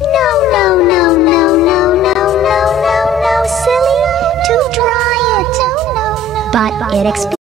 No, no, no, no, no, no, no, no, no, silly. To dry it. No, no, no. But it explains.